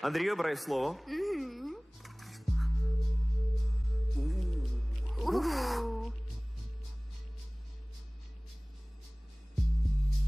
Андрій, обирай слово.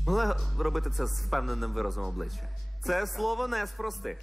Могла робити це з впевненим виразом обличчя. Це слово не з простих.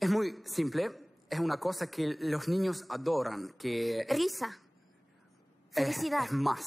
Es muy simple, es una cosa que los niños adoran, que es, Risa. es- Felicidad. es más,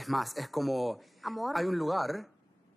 es más, es como Amor. hay un lugar,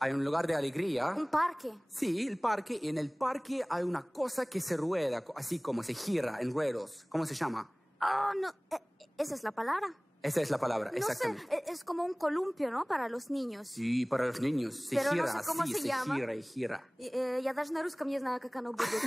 hay un lugar de alegría. Un parque. Sí, el parque, y en el parque hay una cosa que se rueda, así como se gira en ruedos. ¿Cómo se llama? Oh, no. eh, Esa es la palabra. Esa es la palabra, No sé, exactamente. eh, es como un columpio, ¿no? Para los niños. Sí, para los niños. Se Pero no gira sé cómo así, se se, llama. gira y gira. И, э, Я даже на русском не знаю, как оно будет.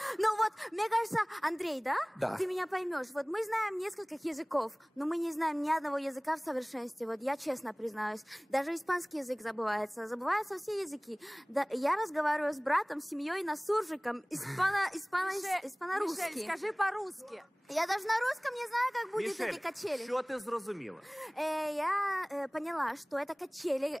Ну вот, мне кажется, Андрей, да? Да. Ты меня поймешь. Вот мы знаем нескольких языков, но мы не знаем ни одного языка в совершенстве. Вот я честно признаюсь. Даже испанский язык забывается. Забываются все языки. Да, я разговариваю с братом, семьей, на суржиком, испано, испано, Мишель, испано-русский. Мишель, скажи по-русски. Я даже на русском не знаю, как будет Мішель, этой качели. що ти зрозуміла? Э, я э, поняла, что это качели,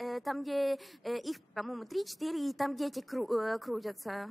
э, там, где э, их, по-моему, 3-4, и там дети кру- э, крутятся.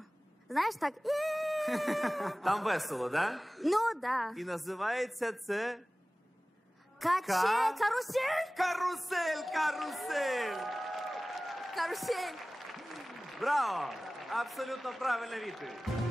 Знаешь, так, «Э-э-э». Там весело, да? ну да. І називається це Каче, Ка- карусель, карусель, карусель. карусель. Браво! Абсолютно правильна відповідь.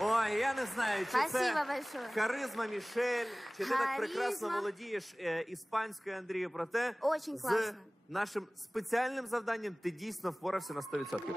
Ой, я не знаю, чи Спасибо це большое. харизма Мішель, чи ти так прекрасно Харизма. володієш е, іспанською, Андрію, проте Очень з класно. нашим спеціальним завданням ти дійсно впорався на 100%.